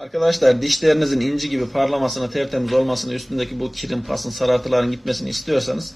Arkadaşlar dişlerinizin inci gibi parlamasını, tertemiz olmasını, üstündeki bu kirin, pasın, sarartıların gitmesini istiyorsanız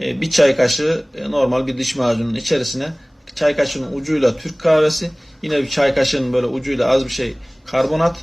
e, bir çay kaşığı e, normal bir diş macununun içerisine çay kaşığının ucuyla Türk kahvesi, yine bir çay kaşığının böyle ucuyla az bir şey karbonat,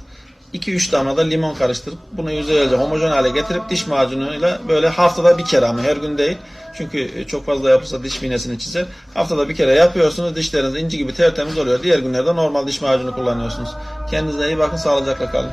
2-3 damla da limon karıştırıp bunu güzelce homojen hale getirip diş macunuyla böyle haftada bir kere ama her gün değil. Çünkü e, çok fazla yapılsa diş minesini çizer. Haftada bir kere yapıyorsunuz. Dişleriniz inci gibi tertemiz oluyor. Diğer günlerde normal diş macunu kullanıyorsunuz. Kendinize iyi bakın. Sağlıcakla kalın.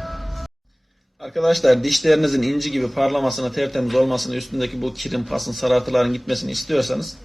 Arkadaşlar dişlerinizin inci gibi parlamasını, tertemiz olmasını, üstündeki bu kirin, pasın, sarartıların gitmesini istiyorsanız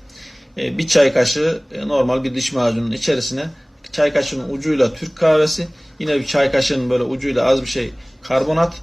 e, bir çay kaşığı e, normal bir diş macununun içerisine çay kaşığının ucuyla Türk kahvesi, yine bir çay kaşığının böyle ucuyla az bir şey karbonat,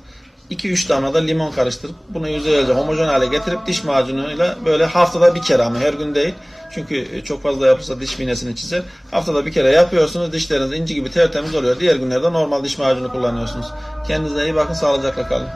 2-3 damla da limon karıştırıp bunu güzelce homojen hale getirip diş macunuyla böyle haftada bir kere ama her gün değil. Çünkü e, çok fazla yapılsa diş minesini çizer. Haftada bir kere yapıyorsunuz. Dişleriniz inci gibi tertemiz oluyor. Diğer günlerde normal diş macunu kullanıyorsunuz. Kendinize iyi bakın. Sağlıcakla kalın.